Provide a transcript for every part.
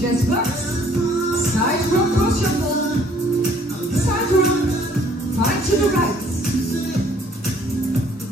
Just flex. Side rock, cross shuffle. Side rock. Vine to the right.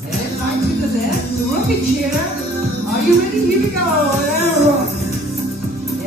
And to the left. Rocking chair. Are you ready? Here we go. And rock.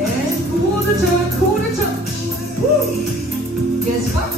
And quarter turn, quarter touch. Woo. Just flex.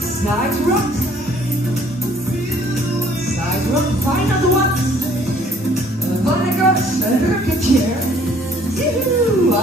Side rock. Side rock. Find another one. And rocking chair.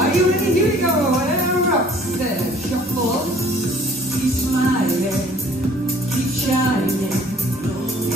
Are you ready? Here we go. And rock, step, shuffle. Keep smiling, keep shining.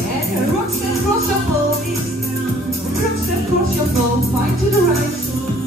And rock, step, cross shuffle. Rock, step, cross shuffle. Vine to the right.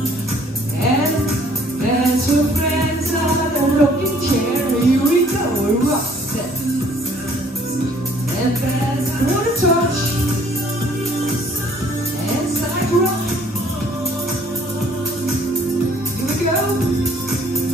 love.